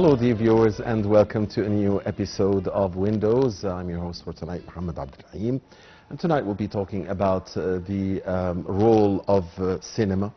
Hello, dear viewers, and welcome to a new episode of Windows. I'm your host for tonight, Muhammad Abdul And tonight we'll be talking about uh, the um, role of uh, cinema,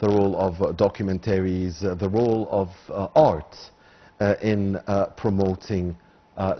the role of uh, documentaries, uh, the role of uh, art uh, in promoting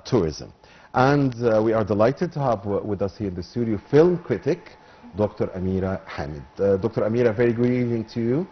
tourism. And we are delighted to have with us here in the studio film critic, Dr. Amira Hamed. Dr. Amira, very good evening to you.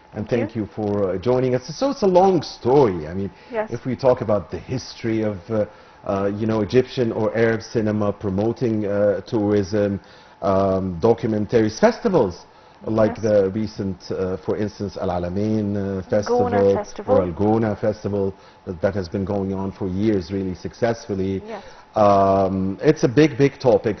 And Thank thank you, for uh, joining us. So it's a long story. I mean, Yes. if we talk about the history of, uh, uh, you know, Egyptian or Arab cinema promoting uh, tourism, um, documentaries, festivals, like Yes. the recent, uh, for instance, Al Alamein uh, festival, Festival. or Al Gouna festival that, that has been going on for years, really successfully. Yes. Um, it's a big, big topic.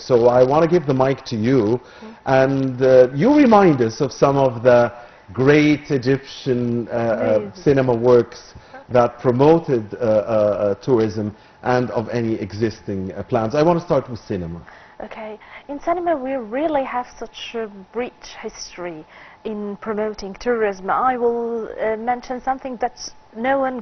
So I want to give the mic to you, and uh, you remind us of some of the great Egyptian uh, uh, cinema works that promoted uh, tourism and of any existing uh, plans. I want to start with cinema. Okay, in cinema we really have such a rich history in promoting tourism. I will uh, mention something that no one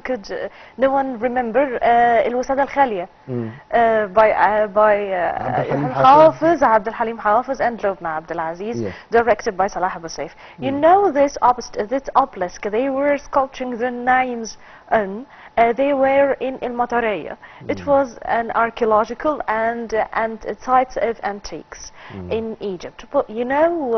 could, uh, no one remember, uh, الوسادة الخالية uh, by, uh, by عبد الحليم uh, حافظ. Hafiz, Abd al-Halim Hafiz and Lubna Abdul Aziz, Yes. directed by Salah Abu Saif. You know this, obst- this obelisk, they were sculpturing their names on, uh, they were in El Mataraya. It was an archaeological and, uh, and uh, sites of antiques in Egypt. But you know,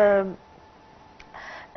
um,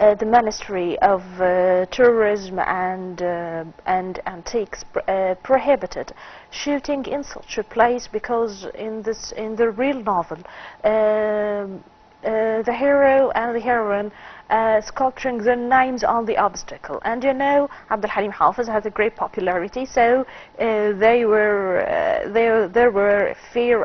uh, the Ministry of uh, Tourism and uh, and Antiques pr- uh, prohibited shooting in such a place because in this in the real novel, um, uh, the hero and the heroine uh, sculpturing their names on the obstacle. And you know, Abdul Halim Hafiz has a great popularity, so uh, they were uh, there. There were fear.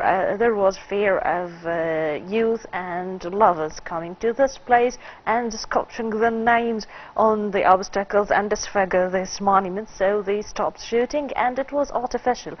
Uh, there was fear of uh, youth and lovers coming to this place and sculpturing their names on the obstacles and disfigure this monument. So they stopped shooting, and it was artificial.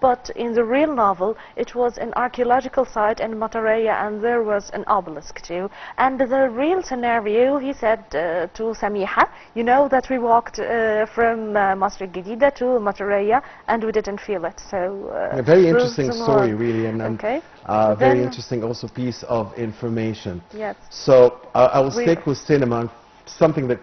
But in the real novel, it was an archaeological site in Mataraya, and there was an obelisk too. And the real scenario, he said uh, to Samiha, you know that we walked uh, from uh, Masr Gedida to Mataraya, and we didn't feel it. So uh, A very interesting story, really, and, and Okay. uh, very Then- interesting also piece of information. Yes. So I will stick with cinema. Something that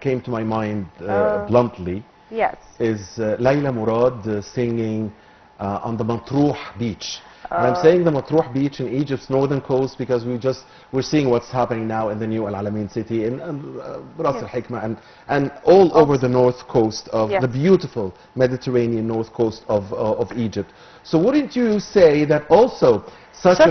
came to my mind uh, Uh, bluntly Yes. is uh, Layla Murad singing uh, on the Matruh beach. and I'm Uh, saying the Matruh beach in Egypt's northern coast because we just we're seeing what's happening now in the new Al Alamein city in uh, Ras Al Yes. Hikmah and and all over the north coast of Yes. the beautiful Mediterranean north coast of uh, of Egypt. So wouldn't you say that also such a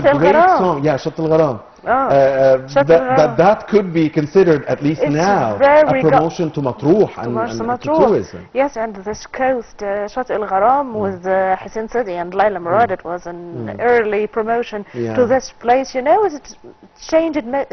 great song, yeah, Shat al Oh, uh, that, that that could be considered at least It's now a promotion to Matruh and, and, and to tourism. Yes, and this coast, uh, Shat al Gharam with uh, Hussein Sedki and Layla Murad, it was an early promotion Yeah. to this place. You know, it changed, uh,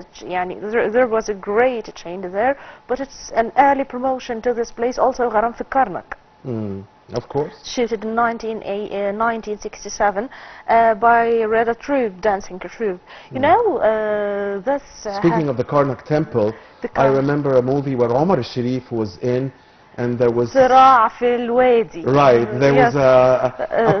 yani, there, there was a great change there, but it's an early promotion to this place. Also, Gharam fi Karnak. Mm, of course. Shooted in 19, uh, 1967 uh, by Reda Troupe, dancing troupe. You know, uh, this. Uh, Speaking of the Karnak temple, The I remember a movie where Omar al-Sharif was in and there was صراع في الوادي. right there Yes. was a, a, a Uh,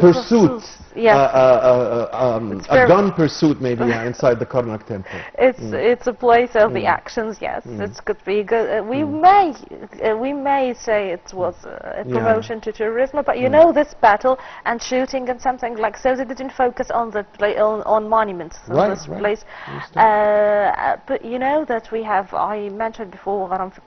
pursuit yes. a, a, a, um, It's a very- gun pursuit maybe yeah, inside the Karnak temple It's it's a place of the actions. Yes, it could be good. Uh, we may uh, we may say it was uh, a Yeah. promotion to tourism, but you know this battle and shooting and something like so they didn't focus on the pla- on, on monuments in Right, this right. place. Understand. Uh, but you know that we have I mentioned before Gharam fi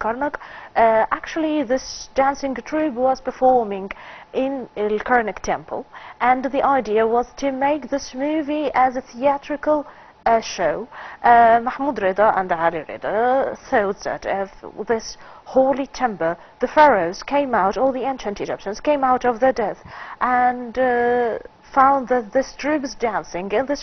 Karnak. Uh, actually, this dancing troupe was performing in El Karnak temple, and the idea was to make this movie as a theatrical uh, show. Uh, Mahmoud Rida and Ali Rida thought that if this holy temple, the pharaohs came out, all the ancient Egyptians came out of their death, and uh, found that this troupe is dancing in this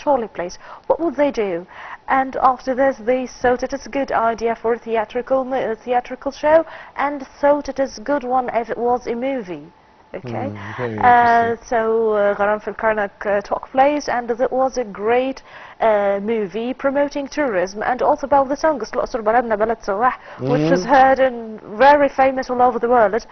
holy place, what would they do? and after this they thought it is a good idea for a theatrical a theatrical show and thought it is good one if it was a movie. Okay. Mm, uh, so uh, Filkarnak uh, took place and it was a great uh, movie promoting tourism and also about the song Slosur Baladna Balad Sawah which was hmm. heard and very famous all over the world.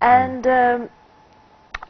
And um,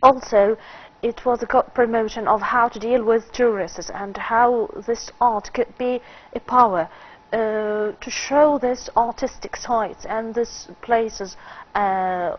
also it was a promotion of how to deal with tourists and how this art could be a power uh, to show this artistic sites and these places uh,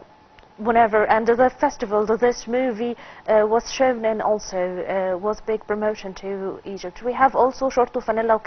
whenever and the festival that this movie uh, was shown in also uh, was big promotion to Egypt. We have also short Shorto Vanilla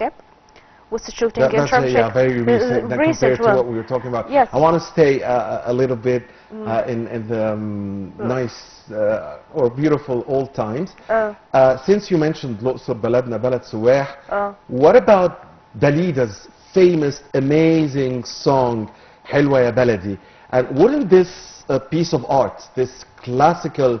with the shooting that, in Sharm Yeah, very recent, uh, recent compared well. to what we were talking about. Yes. I want to stay uh, a little bit uh, in, in, the um, nice uh, or beautiful old times. Uh, since you mentioned Lu'sur, Baladna, Balad Suwah, oh. what about Dalida's famous, amazing song, Helwa Ya Baladi? And wouldn't this uh, piece of art, this classical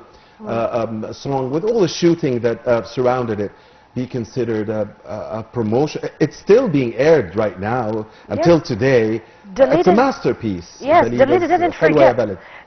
um, song with all the shooting that surrounded it, be considered a, a, a, promotion. It's still being aired right now until yes. today. Dalida. It's a masterpiece. Yes, Dalida, Dalida didn't forget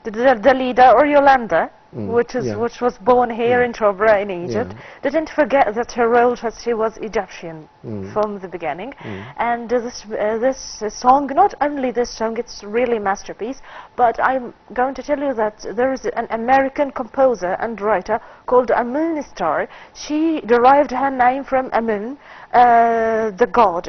the, the, Dalida or Yolanda, which is yeah. which was born here in Shubra in Egypt, didn't forget that her role was she was Egyptian from the beginning, and uh, this uh, this uh, song, not only this song, it's really a masterpiece, but I'm going to tell you that there is an American composer and writer called Amun Star. She derived her name from Amun, uh, the god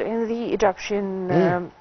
in the Egyptian. Um,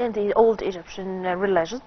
in the old Egyptian uh, religion.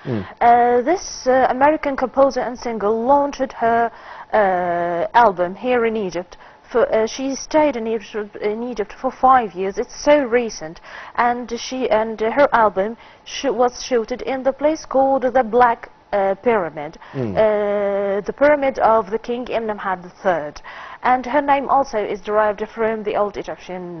Uh, this uh, American composer and singer launched her uh, album here in Egypt. For, uh, she stayed in Egypt, in Egypt for five years. It's so recent, and she and her album sh was shooted in the place called the Black uh, Pyramid, uh, the pyramid of the King Amenemhat III. And her name also is derived from the old Egyptian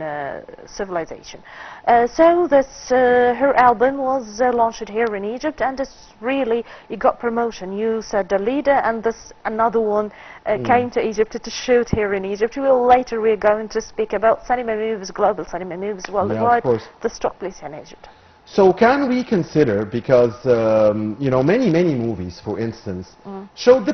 uh, civilization. Uh, so this, uh, her album was uh, launched here in Egypt, and it's really it got promotion. You said Dalida, and this another one uh, came to Egypt to shoot here in Egypt. We will later we're going to speak about cinema movies, global cinema movies worldwide. course. The stock place in Egypt. So can we consider, because um, you know many many movies, for instance, Mm. showed the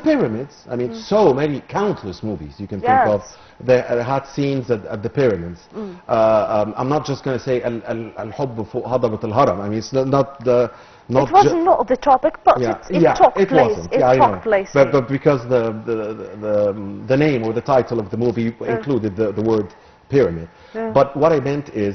pyramids. I mean, so many countless movies you can think Yes. Mm. of that uh, had scenes at, at the pyramids. Uh, um, I'm not just going to say al al الحب فوق هضبة الهرم. I mean, it's not, not the not It was ju- not the topic, but yeah, it, it yeah, took it place. wasn't. It yeah, I took know. place. But, here. but because the the, the, the, um, the name or the title of the movie included the, the word pyramid. But what I meant is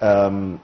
um,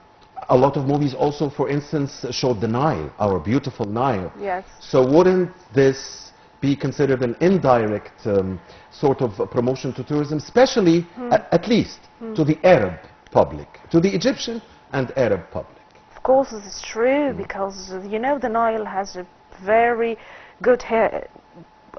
a lot of movies also, for instance, showed the Nile, our beautiful Nile. Yes. So wouldn't this be considered an indirect um, sort of promotion to tourism, especially, a- at least, to the Arab public, to the Egyptian and Arab public? Of course, this is true because uh, you know the Nile has a very good hair.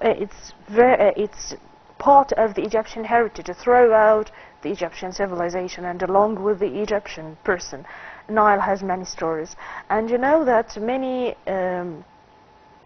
It's very, it's part of the Egyptian heritage throughout the Egyptian civilization and along with the Egyptian person. Nile has many stories, and you know that many. Um,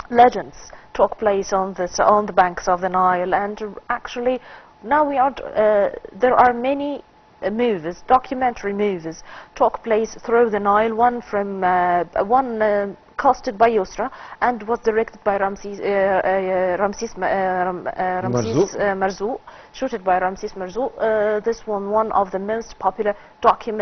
legends took place on this on the banks of the Nile and actually now we are uh, there are many uh, movies documentary movies took place through the Nile one from uh, one uh, casted by Yusra and was directed by Ramses uh, uh, Ramses uh, uh, Ramses Marzouk. Shooted by Ramses Marzouk uh, this one one of the most popular docu-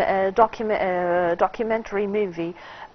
uh, docu- uh, documentary movie.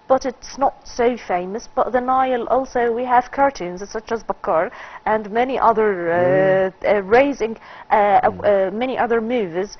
But it's not so famous. But the Nile also we have cartoons such as Bakar and many other uh, uh, raising uh, uh, many other movies.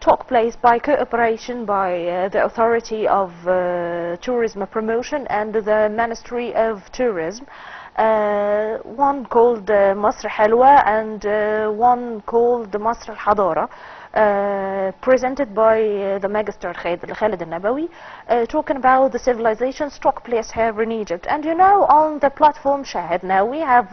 Took place by cooperation by uh, the authority of uh, tourism promotion and the Ministry of Tourism. Uh, one called uh, Masr Halwa and uh, one called al-Hadara. uh, presented by uh, the megastar Khalid al-Nabawi uh, talking about the civilizations took place here in Egypt. And you know on the platform Shahid now we have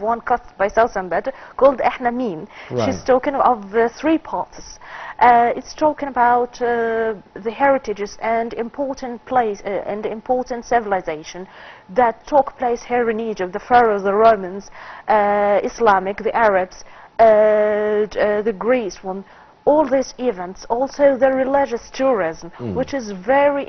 one cast by Salsambed called Ehna Meen Right. she's talking of uh, three parts uh, it's talking about uh, the heritages and important place uh, and important civilization that took place here in Egypt. The pharaohs the Romans uh, Islamic the Arabs uh, uh, the Greece one all these events, also the religious tourism, which is very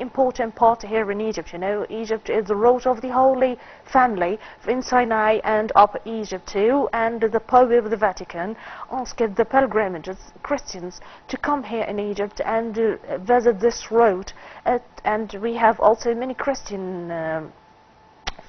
important part here in Egypt. You know, Egypt is the root of the Holy Family in Sinai and Upper Egypt too, and the Pope of the Vatican asked the pilgrimages, Christians, to come here in Egypt and uh, visit this road. Uh, and we have also many Christian um,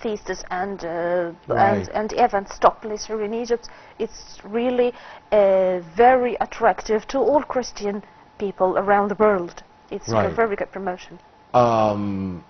feasts and uh, Right. and, and events took place here in Egypt. It's really uh, very attractive to all Christian people around the world. It's a very good promotion. um,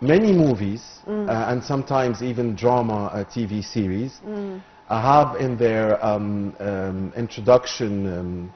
many movies Mm. uh, and sometimes even drama uh, TV series Mm. uh, have in their um, um, introduction um,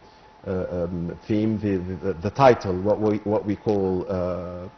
uh, um, theme the, the, the title, what we, what we call uh,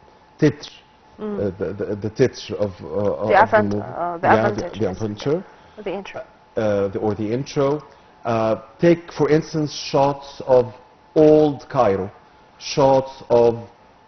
titre, uh, the, the, the titre of, uh, of Mm. The avant- uh, the yeah, advantage, the, the adventure The intro. uh, the, or the intro. Uh, take, for instance, shots of old Cairo, shots of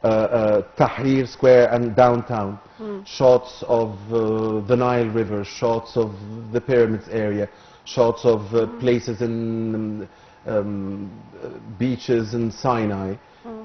uh, uh, Tahrir Square and downtown, shots of uh, the Nile River, shots of the pyramids area, shots of uh, places in um, uh, beaches in Sinai,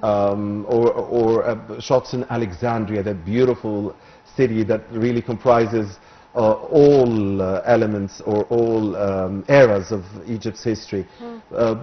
um, or, or uh, shots in Alexandria, that beautiful city that really comprises uh, all uh, elements or all um, eras of Egypt's history. Uh,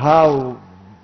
how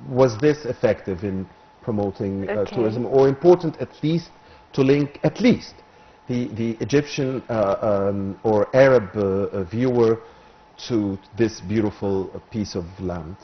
was this effective in promoting uh, Okay. tourism, or important at least to link at least the, the Egyptian uh, um, or Arab viewer to this beautiful piece of land?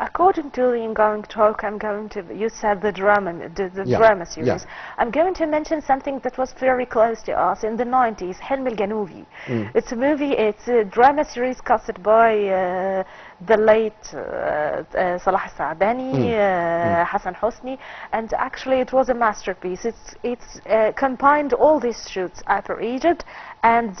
According to the ongoing talk, I'm going to. You said the drama, the, the Yeah, drama series. yeah. I'm going to mention something that was very close to us in the 90s, Helm el Ganoubi. Mm. It's a movie. It's a drama series casted by uh, the late uh, uh, Salah Saadani, Mm. uh, Hassan Hosni, and actually it was a masterpiece. It's it's uh, combined all these shoots, Upper Egypt and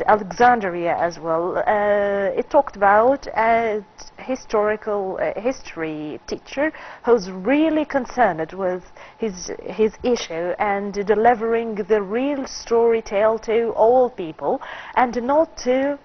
Alexandria as well. Uh, it talked about a historical uh, history teacher who's really concerned with his his issue and delivering the real story tale to all people and not to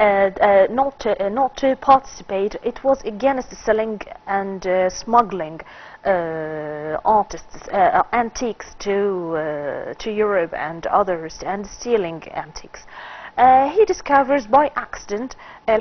not to, uh, not to participate. It was against selling and uh, smuggling uh, artists uh, uh, antiques to uh, to Europe and others and stealing antiques. Uh, he discovers by accident El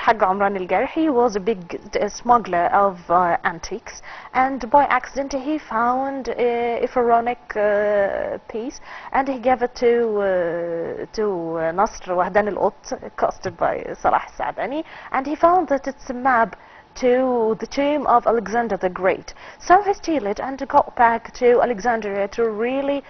Gar. He was a big uh, smuggler of uh, antiques, and by accident he found a pharaonic uh, piece, and he gave it to uh, to Nasr Wahdan Al Ut, casted by Salah Saadani, and he found that it's a map to the tomb of Alexander the Great. So he stole it and got back to Alexandria to really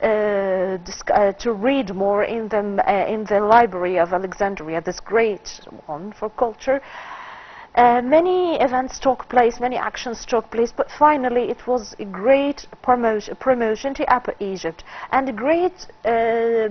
to read more in the uh, in the library of Alexandria, this great one for culture. Uh, many events took place, many actions took place, but finally it was a great promotion, promotion to Upper Egypt and a great, uh,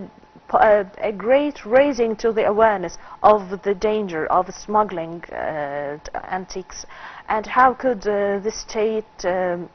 uh, a great raising to the awareness of the danger of smuggling uh, antiques and how could uh, the state um,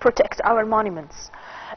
protect our monuments.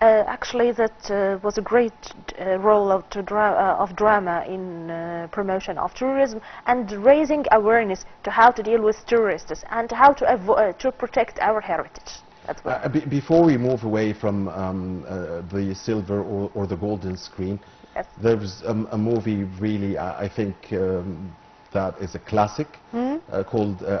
Uh, actually, that uh, was a great uh, role of, to dra- uh, of drama in uh, promotion of tourism and raising awareness to how to deal with tourists and how to avo- uh, to protect our heritage. That's what. Be- before we move away from um, uh, the silver or, or the golden screen, Yes. there's um, a movie really, I, I think, um, that is a classic uh, called uh,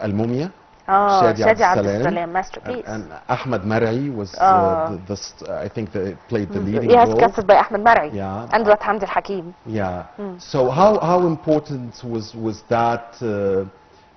Al Mumia. Oh, Shadi Abdel Salam. Masterpiece. And, and Ahmed Mar'i was Oh. uh, the, the, st- I think the, played the leading yes, role. casted by Ahmed Mar'i Yeah. and Hamd al-Hakim. Yeah. So how how important was was that uh,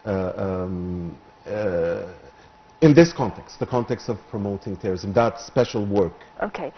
uh, um, uh, in this context, the context of promoting terrorism, that special work? Okay.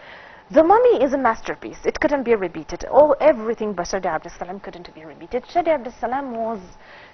The Mummy is a masterpiece. It couldn't be repeated. All everything by Shadi Abdel Salam couldn't be repeated. Shadi Salam was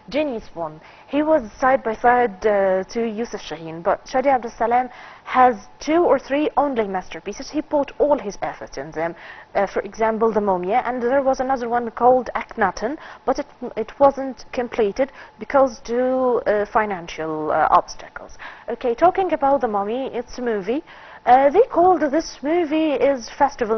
genius one. He was side by side uh, to Yusuf Shaheen, but Shadi Salam has two or three only masterpieces. He put all his effort in them. Uh, for example, the Mumia, and there was another one called Akhenaten, but it it wasn't completed because due uh, financial uh, obstacles. Okay, talking about the Mummy, it's a movie. Uh, they called this movie is festival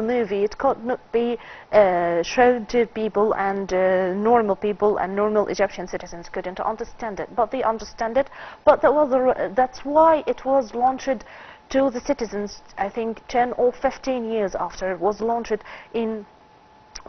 movie. It could not be uh, shown to people and uh, normal people and normal Egyptian citizens couldn't understand it, but they understand it. But that was that's why it was launched to the citizens. I think 10 or 15 years after it was launched in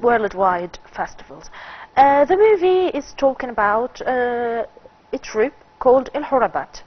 worldwide festivals. Uh, the movie is talking about uh, a trip called El Horabat.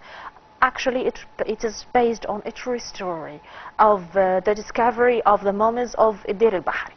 Actually, it, it is based on a true story of uh, the discovery of the mummies of Dir al-Bahri.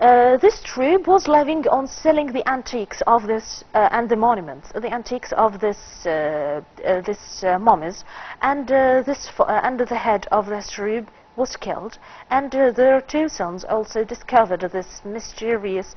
Uh, this troupe was living on selling the antiques of this uh, and the monuments, the antiques of this uh, uh, this uh, mummies, and uh, this and the head of this troupe was killed, and their two sons also discovered this mysterious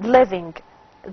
living,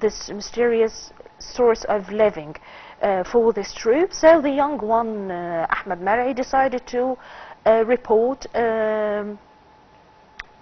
this mysterious source of living uh, for this troop. So the young one, uh, Ahmed Mar'i, decided to uh, report um,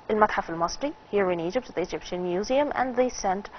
in Madhaf al-Masri here in Egypt, the Egyptian Museum, and they sent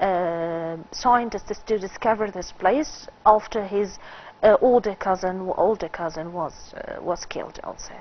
uh, scientists to discover this place after his uh, older cousin, older cousin was uh, was killed also.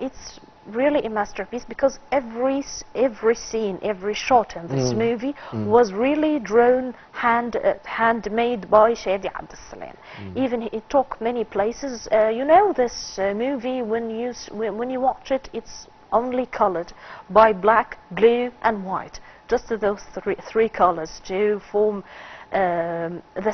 it's really a masterpiece because every every scene, every shot in this movie was really drawn hand uh, handmade by Shadi Abdessalam. Even it took many places. Uh, you know this uh, movie when you s- when, when you watch it, it's only colored by black, blue, and white. Just those three, three colors to form um, the,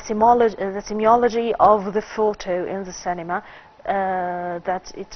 semology, uh, the semiology of the photo in the cinema. Uh, that it,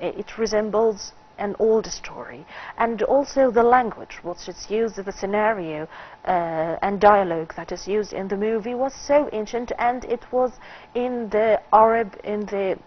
it resembles an older story, and also the language which is used, the scenario uh, and dialogue that is used in the movie was so ancient, and it was in the Arab, in the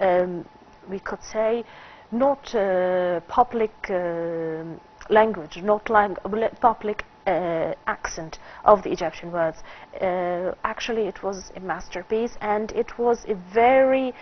um, we could say, not uh, public um language, not lang- public uh, accent of the Egyptian words. Uh, actually, it was a masterpiece, and it was a very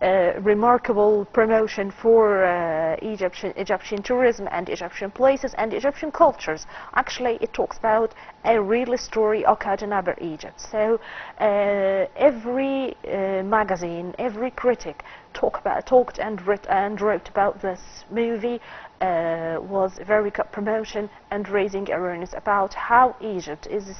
remarkable promotion for uh, Egyptian Egyptian tourism and Egyptian places and Egyptian cultures. Actually, it talks about a real story occurred in Upper Egypt. So uh, every uh, magazine, every critic talk about, talked and, writ, and wrote about this movie. Uh, was very good promotion and raising awareness about how Egypt is the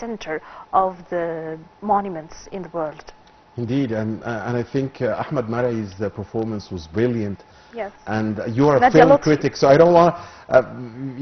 center of the monuments in the world. Indeed, and, uh, and I think uh, Ahmed Marai's uh, performance was brilliant. Yes. And uh, you are a Nadia film Lotfi. critic, so I don't want, uh,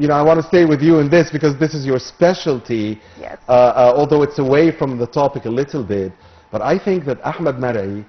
you know, I want to stay with you in this because this is your specialty. Yes. Uh, uh, although it's away from the topic a little bit, but I think that Ahmed Marai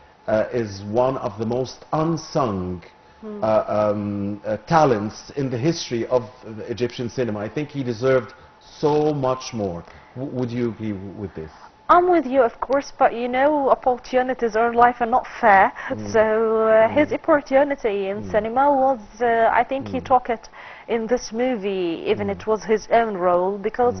uh, is one of the most unsung Hmm. uh, um, uh, talents in the history of the Egyptian cinema. I think he deserved so much more. W- would you agree with this? I'm with you, of course, but you know, opportunities in life are not fair. So uh, his opportunity in cinema was, uh, I think he took it in this movie, even it mm. was his own role, because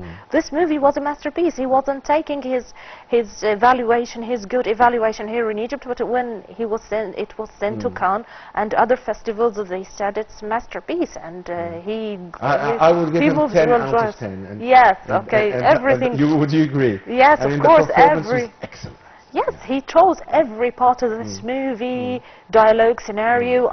mm. this movie was a masterpiece. He wasn't taking his his evaluation, his good evaluation here in Egypt, but when he was sent, it was sent to mm. Cannes and other festivals, they said it's masterpiece, and uh, he. I, I, I would give him moved 10 out of 10. and- Yes, and- okay, and- and everything. you, would you agree? Yes, I of mean, course, every- excellent. Yes, he chose every part of this mm. movie, mm. dialogue, scenario, mm.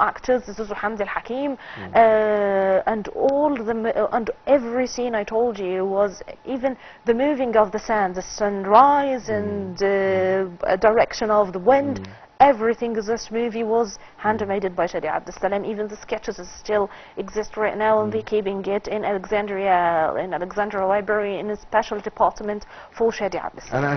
actors. This is Hamd al Hakim, uh, and all the uh, and every scene I told you was even the moving of the sand, the sunrise, and uh, direction of the wind. Everything in this movie was handmade by Shadi Abdessalam. Even the sketches still exist right now, and they're keeping it in Alexandria, in Alexandria Library, in a special department for Shadi Abdessalam. And I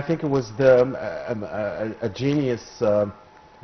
think it was the, um, um, a, a genius um,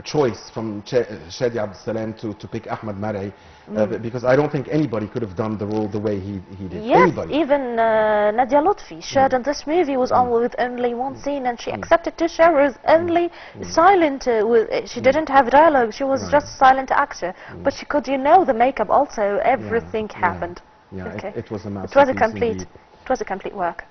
choice from Ch- uh, Shadi Abdessalam to, to pick Ahmed Marai uh, mm. b- because I don't think anybody could have done the role the way he, he did. Yes, anybody. even uh, Nadia Lutfi shared in mm. this movie was on mm. with only one scene, and she accepted to share with only silent. Uh, with uh, she didn't have dialogue; she was Right. just silent actor. But she could, you know, the makeup also. Everything yeah. happened. Yeah, it- okay. it was a masterpiece. It was a complete. indeed. It was a complete work.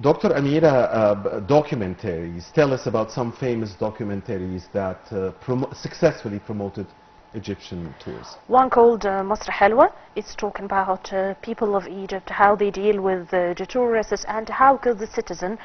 Dr. Amira, uh, documentaries. Tell us about some famous documentaries that uh, successfully promoted Egyptian tours. One called uh, Masr Halwa. It's talking about uh, people of Egypt, how they deal with uh, the tourists, and how could the citizen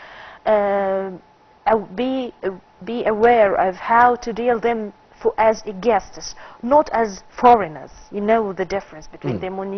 uh, be be aware of how to deal them for, as guests, not as foreigners. You know the difference between Mm. them when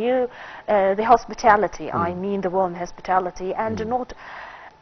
uh, the hospitality. I mean the warm hospitality, and not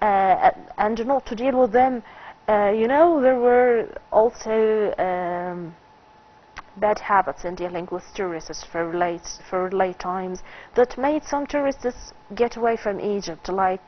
uh, and not to deal with them. Uh, you know there were also. Um, bad habits in dealing with tourists for late for late times that made some tourists get away from Egypt, like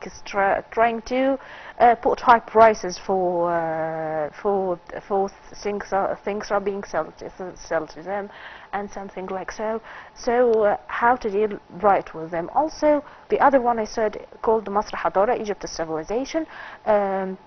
trying to uh, put high prices for uh, for for things things are being sold to, them, and something like so. So uh, how to deal right with them? Also, the other one I said called Masr Hadara, Egypt is civilization. Um,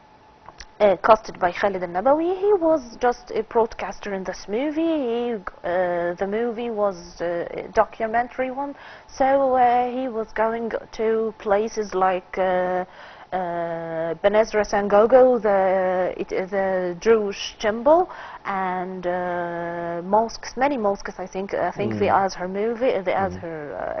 uh, casted by Khalid al-Nabawi. He was just a broadcaster in this movie. He, uh, the movie was a documentary one, so uh, he was going to places like uh, uh, Ben Ezra Synagogue, the, it, the Jewish temple, and uh, mosques, many mosques, I think, I think the Azhar movie, the Azhar, uh,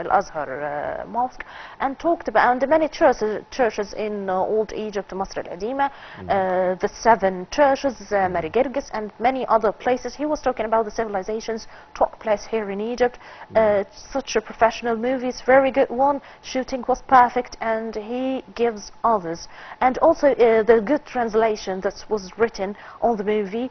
Al-Azhar uh, mosque, and talked about, and many churches, churches in uh, Old Egypt, Masr al-Adima, uh, the seven churches, uh, Mary Girgis, and many other places. He was talking about the civilizations took place here in Egypt. Uh, such a professional movie, it's very good one. Shooting was perfect, and he gives others. And also uh, the good translation that was written on the movie.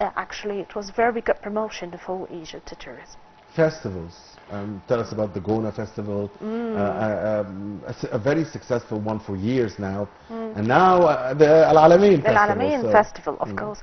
Uh, actually, it was very good promotion for Egypt to tourism. Festivals. Um, tell us about the Gouna Festival. Uh, uh, um, a, a very successful one for years now. And now uh, the Al Alamein Festival. Alamein so- Festival, of course.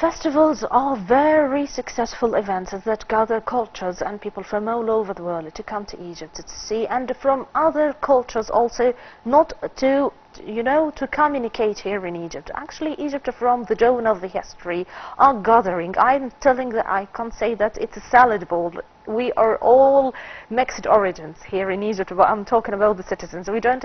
Festivals are very successful events that gather cultures and people from all over the world to come to Egypt to see, and from other cultures also, not to, you know, to communicate here in Egypt. Actually, Egypt from the dawn of the history are gathering. I'm telling that I can't say that it's a salad bowl. We are all mixed origins here in Egypt, but I'm talking about the citizens. We don't,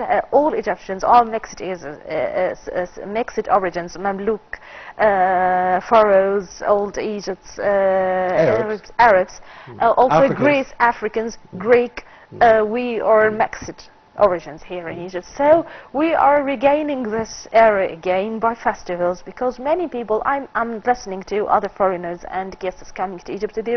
uh, all Egyptians are mixed, uh, uh, s- mixed origins, Mamluk, uh, Pharaohs, Old Egypt's, uh, Arabs, Arabs uh, also Africans. Greece, Africans, Greek, uh, we are mixed origins here in Egypt. So we are regaining this era again by festivals because many people, I'm, I'm listening to other foreigners and guests coming to Egypt, they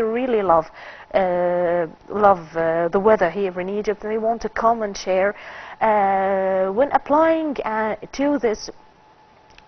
really love, uh, love uh, the weather here in Egypt. They want to come and share. Uh, when applying uh, to this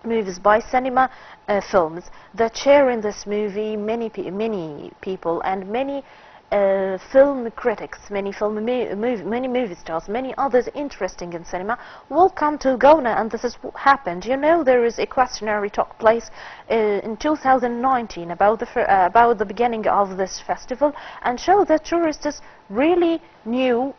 movies by cinema uh, films that share in this movie many pe- many people and many uh, film critics, many film mo- mov- many movie stars, many others interesting in cinema will come to Gouna, and this has happened. You know, there is a questionnaire took place uh, in 2019 about the uh, about the beginning of this festival, and show that tourists really knew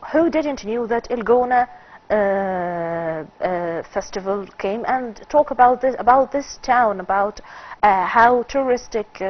who didn't knew that Il Gouna uh, festival came and talk about this about this town about uh, how touristic uh,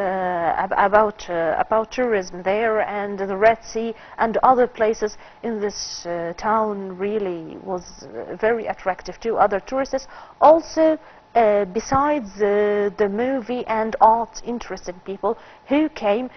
ab- about uh, about tourism there and the Red Sea and other places in this uh, town really was uh, very attractive to other tourists. Also uh, besides uh, the movie and art interested people who came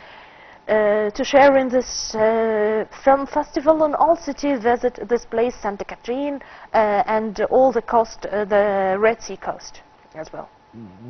uh, to share in this uh, film festival and also to visit this place, Santa Catherine, uh, and all the coast, uh, the Red Sea coast as well.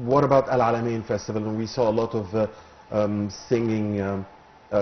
What about Al Alamein Festival? And we saw a lot of uh, um, singing um,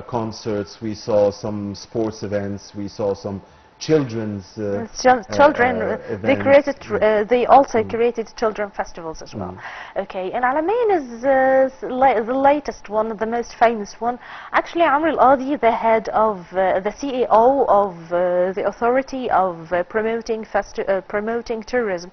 concerts. We saw some sports events. We saw some children's. Uh, uh, children, uh, they created, uh, they also created children festivals as well. Okay, and Alamein is uh, la- the latest one, the most famous one. Actually, Amr Al-Adi, the head of, uh, the CEO of uh, the authority of uh, promoting, festi- uh, promoting tourism,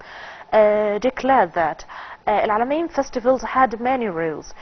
uh, declared that uh, Al-Alamein festivals had many rules.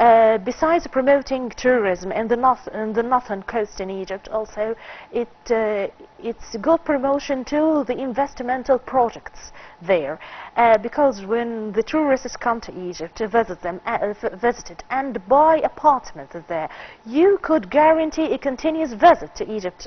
Uh, besides promoting tourism in the north in the northern coast in Egypt, also it uh, it's good promotion to the investmental projects there, uh, because when the tourists come to Egypt to visit them, uh, visit it and buy apartments there, you could guarantee a continuous visit to Egypt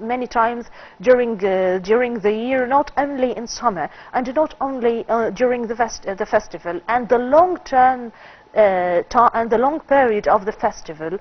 many times during uh, during the year, not only in summer and not only uh, during the, fest- uh, the festival, and the long term uh, ta- and the long period of the festival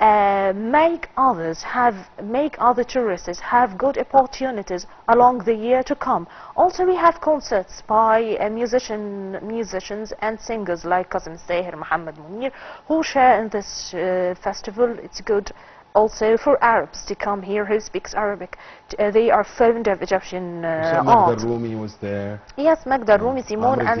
uh, make others have make other tourists have good opportunities along the year to come. Also, we have concerts by uh, musician musicians and singers like Qasim Sahir, Muhammad Munir, who share in this uh, festival. It's good also for Arabs to come here who speaks Arabic. Uh, they are fond of Egyptian uh, So art. Magda Rumi was there. Yes, Magda Rumi, Simone, Amr and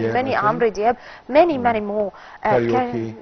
Diab, many. Amr Diab, many, many more. Uh,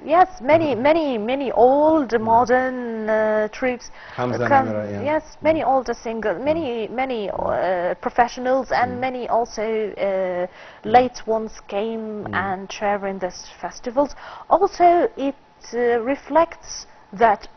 yes, many, many, many old modern uh, troops. Hamza Namira, yeah. Yes, many older singers, many, many uh, professionals, and many also uh, late ones came and share in these festivals. Also, it uh, reflects that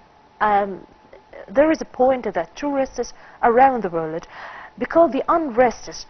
um, there is a point that tourists around the world, because the unrest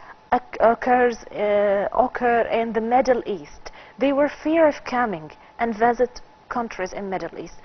occurs uh, occur in the Middle East, they were fear of coming and visit countries in Middle East.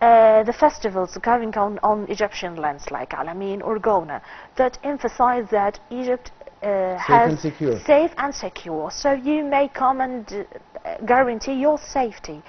Uh, the festivals going on on Egyptian lands like Alamein or Gouna that emphasize that Egypt uh, has and safe and secure. So you may come and uh, guarantee your safety.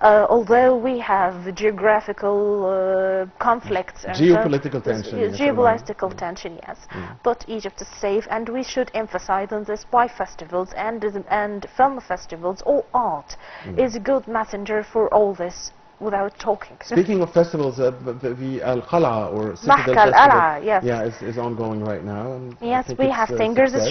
Uh, although we have geographical uh, conflicts and so- Geopolitical tension, Yes, yes, geopolitical tension, yes. But Egypt is safe, and we should emphasize on this by festivals and and film festivals or art is a good messenger for all this without talking. Speaking of festivals, uh, the, Al Qal'a or Citadel Mahka Festival, yes. yeah, is, is ongoing right now. And Yes, we have singers success.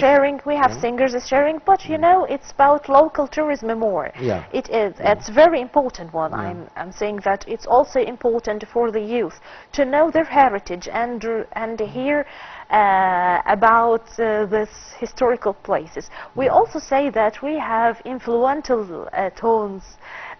sharing. We have Yeah. singers sharing, but you know, it's about local tourism more. Yeah. It is. It's very important one. I'm I'm saying that it's also important for the youth to know their heritage and uh, and hear uh, about uh, this historical places. We also say that we have influential uh, tones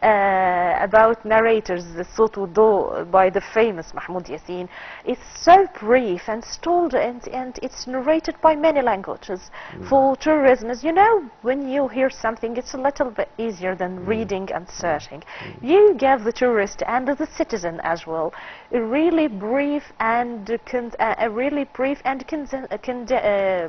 uh, about narrators, the Sot Do by the famous Mahmoud Yassin. It's so brief and told and, and it's narrated by many languages. Mm. For tourism, as you know, when you hear something, it's a little bit easier than mm. reading and searching. Mm. You give the tourist and the citizen as well really brief and uh, con- uh, a really brief and uh, uh,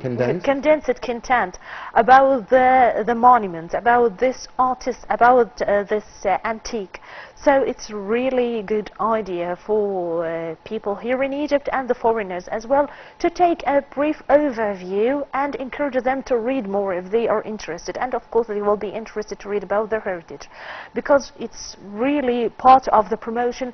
Condensed? condensed content about the the monument, about this artist, about uh, this uh, antique. So it's really a good idea for uh, people here in Egypt and the foreigners as well to take a brief overview and encourage them to read more if they are interested. And of course they will be interested to read about their heritage because it's really part of the promotion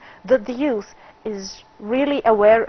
that the youth is really aware,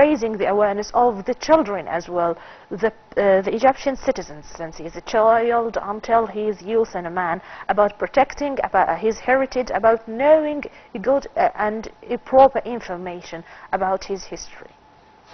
raising the awareness of the children as well, the, uh, the Egyptian citizens, since he is a child until he is youth and a man, about protecting about his heritage, about knowing good uh, and proper information about his history.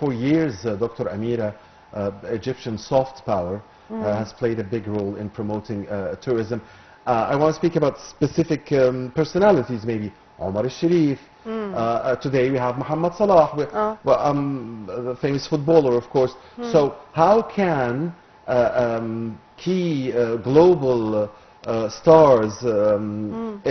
For years, uh, Dr. Amira, uh, Egyptian soft power Mm. uh, has played a big role in promoting uh, tourism. Uh, I want to speak about specific um, personalities, maybe Omar al-Sharif. Uh, uh, today we have Muhammad Salah, we- Mm. Oh. well, um, the famous footballer, of course. Hmm. So how can uh, um, key uh, global uh, stars um, Hmm. uh,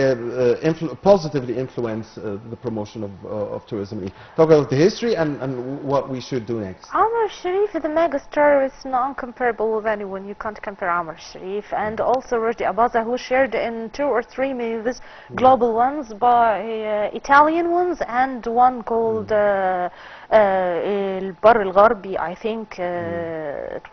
uh, influ- positively influence uh, the promotion of, uh, of tourism? Talk about the history and, and what we should do next. Omar Sharif, the megastar, is non-comparable with anyone. You can't compare Omar Sharif. And also Rushdie Abaza, who shared in two or three movies, global ones, by uh, Italian ones, and one called uh, uh, El Bar El Gharbi, I think. Uh, It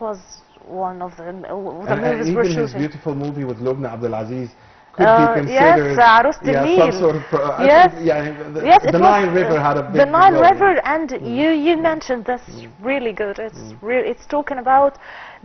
was one of the, uh, the And, and movies even were his shooting. beautiful movie with Lubna Abdulaziz could Uh, be yes, considered Arus yeah, some sort of I Yes. yeah, the, Yes, the Nile River uh, had a big the Nile role. River, and you you mentioned this really good. It's Mm. re- it's talking about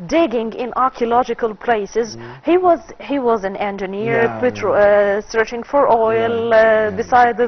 digging in archaeological places. He was he was an engineer, Mm. Yeah, petro- yeah. uh, searching for oil Yeah, uh, beside the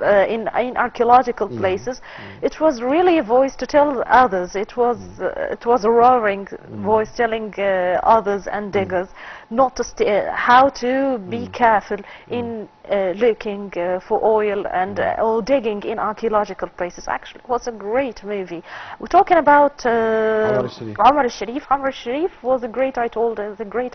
uh, in in archaeological places. It was really a voice to tell others. It was Mm. uh, it was a roaring voice telling uh, others and diggers not to uh, how to be careful in uh, looking uh, for oil and uh, or digging in archaeological places. Actually, it was a great movie. We're talking about uh, Omar al-Sharif. Omar al-Sharif. Was a great, I told, the great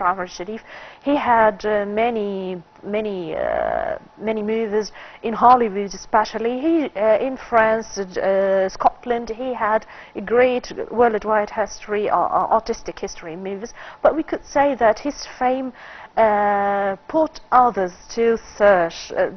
Omar al-Sharif. He had uh, many, many, uh, many movies in Hollywood, especially. He uh, in France, uh, Scotland. He had a great worldwide history, uh, uh, artistic history in movies. But we could say that his fame uh, put others to search, uh,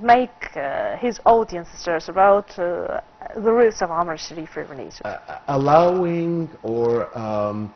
make uh, his audience search about the roots of in uh, allowing or um,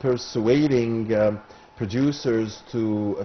persuading um, producers to uh,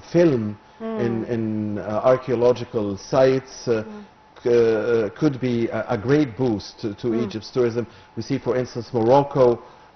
film in, in uh, archaeological sites uh, uh, could be a, a great boost to, to Hmm. Egypt's tourism. We see, for instance, Morocco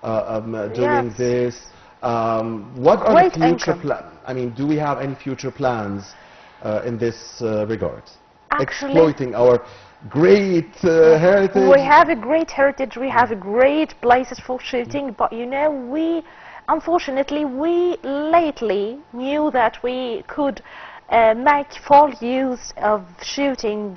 uh, um, uh, doing Yes. this. Um, what are the future plans? I mean, do we have any future plans uh, in this uh, regard? Actually- Exploiting our great uh, heritage. We have a great heritage, we have great places for shooting, but you know, we, unfortunately, we lately knew that we could uh, make full use of shooting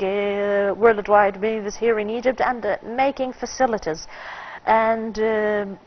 uh, worldwide movies here in Egypt and uh, making facilities and um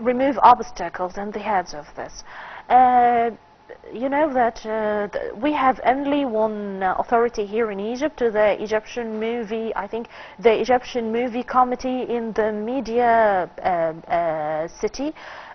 remove obstacles and the heads of this. Uh, you know that uh, th- we have only one uh, authority here in Egypt, uh, the Egyptian movie, I think the Egyptian movie committee in the media uh, uh, city uh,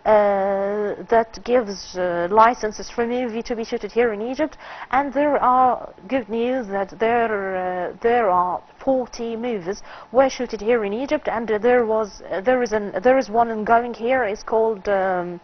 that gives uh, licenses for movie to be shooted here in Egypt and there are good news that there uh, there are 40 movies were shooted here in Egypt and uh, there was uh, there is an there is one ongoing here it's called um,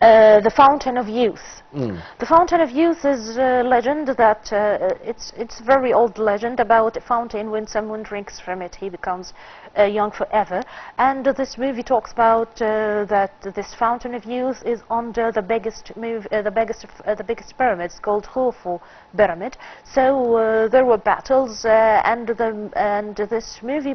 uh, the Fountain of Youth. Mm. The Fountain of Youth is a legend that uh, it's it's very old legend about a fountain. When someone drinks from it, he becomes uh, young forever. And uh, this movie talks about uh, that this Fountain of Youth is under the biggest move, uh, the biggest uh, the biggest pyramid. Called Khufu Pyramid. So uh, there were battles, and the and this movie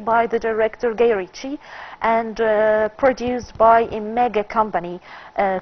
by the director Guy Ritchie, and produced by a mega company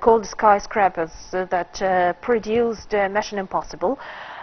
called Skyscrapers that produced Mission Impossible.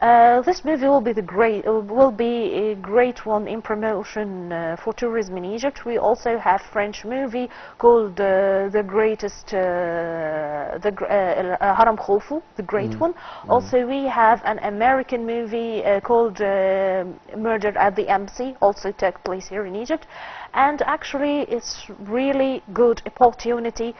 Uh, this movie will be the great uh, will be a great one in promotion uh, for tourism in Egypt. We also have a French movie called uh, the greatest uh, the uh, uh, Haram Khufu, the great one. Also we have an American movie uh, called Murder at the Embassy, also took place here in Egypt. And actually it's really good opportunity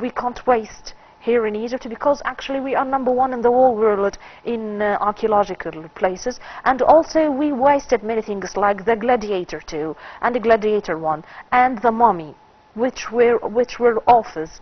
we can't waste here in Egypt because actually we are number one in the whole world in uh, archaeological places and also we wasted many things like the gladiator 2 and the gladiator 1 and the mummy which were which were authors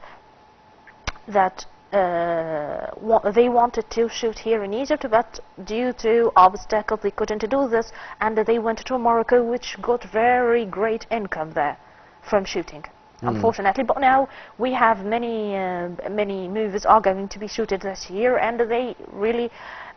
that uh, wa- they wanted to shoot here in Egypt, but due to obstacles they couldn't do this, and they went to Morocco, which got very great income there from shooting. Unfortunately, but now we have many uh, many movies are going to be shooted this year, and they really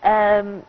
um,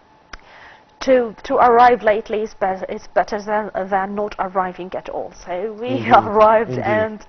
to to arrive lately is, be- is better than than not arriving at all. So we Indeed, arrived, indeed, and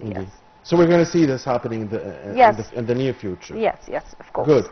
Indeed. yes, So we're going to see this happening in the, uh, in Yes. the, in the near future. yes, yes, of course. Good.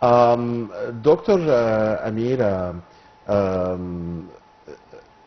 Um, Dr. Uh, Amira, um,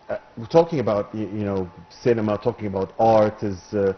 uh, uh, talking about you, you know cinema, talking about art is uh,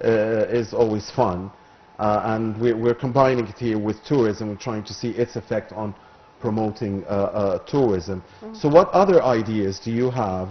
is always fun, uh, and we're, we're combining it here with tourism. We're trying to see its effect on promoting uh, uh, tourism. So, what other ideas do you have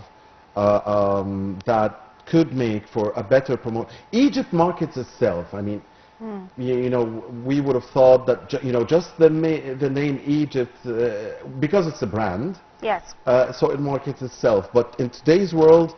uh, um, that could make for a better promote? Egypt markets itself. I mean, you, you know, we would have thought that you know just the the name Egypt uh, because it's a brand. Yes. Uh, so it markets itself. But in today's world,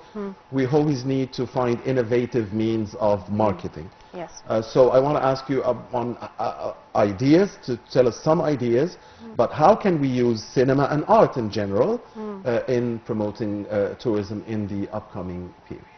we always need to find innovative means of marketing. Yes. Uh, so I want to ask you uh, on uh, uh, ideas, to tell us some ideas, but how can we use cinema and art in general uh, in promoting uh, tourism in the upcoming period?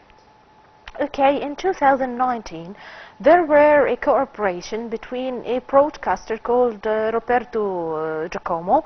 Okay, in 2019, there were a cooperation between a broadcaster called uh, Roberto uh, Giacobbo.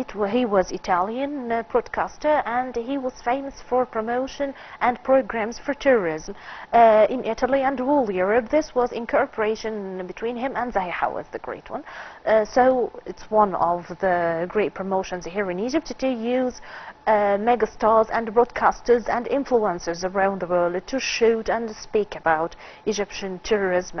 He was Italian uh, broadcaster and he was famous for promotion and programs for tourism uh, in Italy and all Europe. This was in cooperation between him and Zahi Hawass, the great one. Uh, so it's one of the great promotions here in Egypt to use uh, megastars and broadcasters and influencers around the world to shoot and speak about Egyptian tourism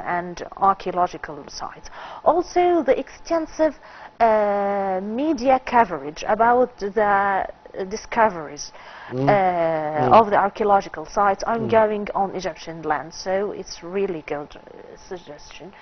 and archaeological sites. Also, the extensive uh, media coverage about the discoveries uh, of the archaeological sites ongoing on Egyptian land. So it's really good uh, suggestion.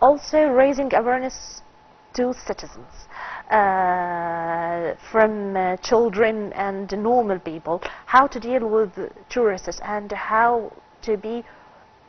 Also, raising awareness to citizens, uh, from uh, children and normal people, how to deal with tourists and how to be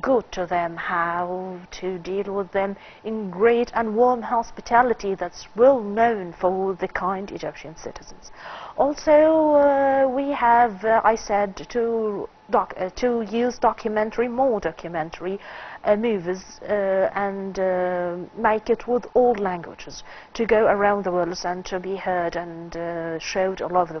good to them, how to deal with them in great and warm hospitality that's well known for the kind Egyptian citizens. Also, uh, we have, uh, I said, to, uh, to use documentary, more documentary uh, movies uh, and uh, make it with all languages to go around the world and to be heard and showed all over the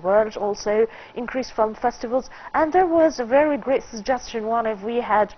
world. Also, increase film festivals. And there was a very great suggestion, one if we had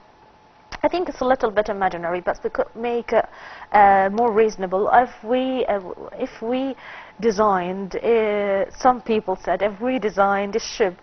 I think it's a little bit imaginary, but we could make it uh, more reasonable if we uh, if we designed. Uh, some people said if we designed a ship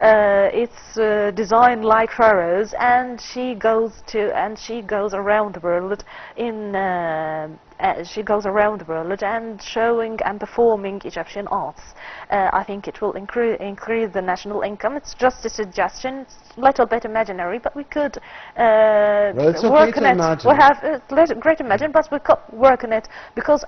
uh, it's uh, designed like pharaohs and she goes to and she goes around the world in uh, uh, she goes around the world and showing and performing Egyptian arts. Uh, I think it will incre increase the national income. It's just a suggestion. It's a little bit imaginary, but we could uh, well, work on it. We have uh, great imagine, but we could work on it because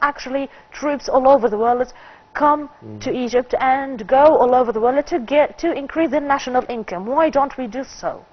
actually troops all over the world come mm. to Egypt and go all over the world to get to increase their national income. Why don't we do so?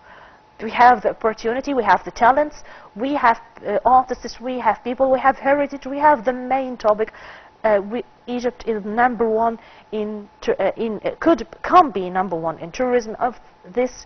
We have the opportunity, we have the talents, we have uh, artists, we have people, we have heritage, we have the main topic. Uh, we, Egypt is number one in, uh, in uh, could can be number one in tourism of this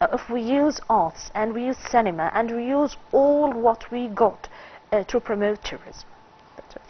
uh, if we use arts and we use cinema and we use all what we got uh, to promote tourism.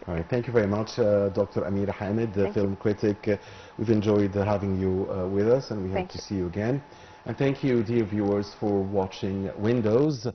All right, thank you very much, uh, Dr. Amir Hamed, the film you. critic. Uh, we've enjoyed uh, having you uh, with us, and we thank hope you. to see you again. And thank you, dear viewers, for watching Windows.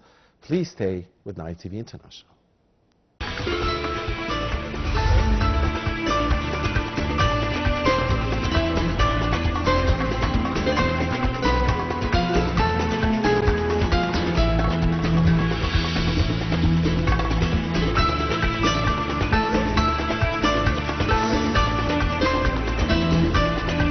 Please stay with Nile TV International.